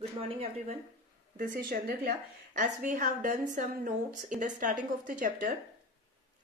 Good morning everyone. This is Chandrakala. As we have done some notes in the starting of the chapter,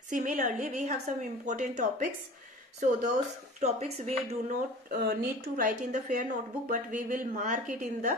similarly we have some important topics. So those topics we do not uh, need to write in the fair notebook but we will mark it in the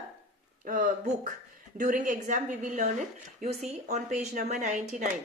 uh, book. During exam we will learn it. You see on page number 99.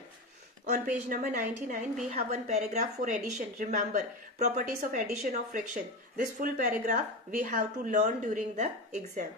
On page number 99, we have one paragraph for addition. Remember, properties of addition of fraction. This full paragraph we have to learn during the exam.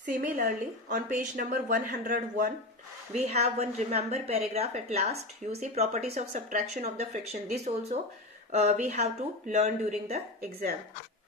Similarly, on page number 101, we have one remember paragraph at last. You see properties of subtraction of the fraction. This also uh, we have to learn during the exam.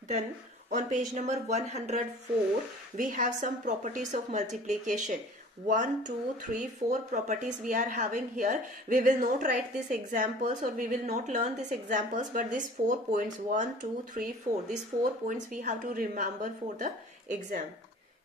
Then on page number 104, we have some properties of multiplication. 1, 2, 3, 4 properties we are having here. We will not write these examples or we will not learn these examples but these 4 points 1, 2, 3, 4. These 4 points we have to remember for the exam.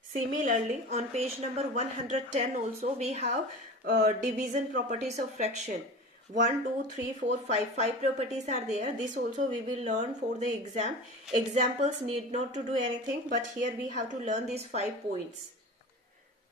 Similarly, on page number 110 also we have uh, division properties of fraction. 1, 2, 3, 4, 5. 5 properties are there. This also we will learn for the exam. Examples need not to do anything but here we have to learn these 5 points.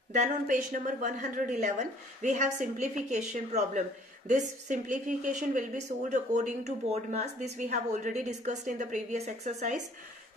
Then on page number 111 we have simplification problem. This simplification will be solved according to BODMAS. This we have already discussed in the previous exercise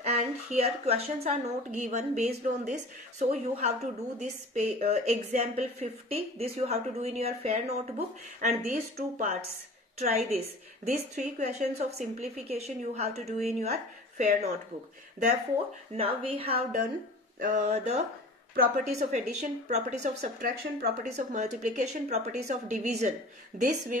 and here questions are not given based on this. So you have to do this pay, uh, example 50 this you have to do in your fair notebook. And these two parts try this. These three questions of simplification you have to do in your fair notebook. Therefore now we have done uh, the properties of addition, properties of subtraction, properties of multiplication, properties of division. This we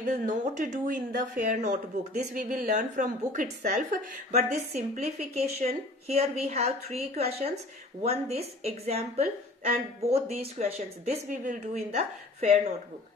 will not do in the fair notebook. This we will learn from book itself. But this simplification, here we have three questions. One this example and both these questions. This we will do in the fair notebook.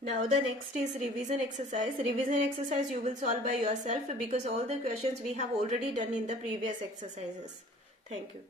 Now the next is revision exercise. Revision exercise you will solve by yourself because all the questions we have already done in the previous exercises. Thank you.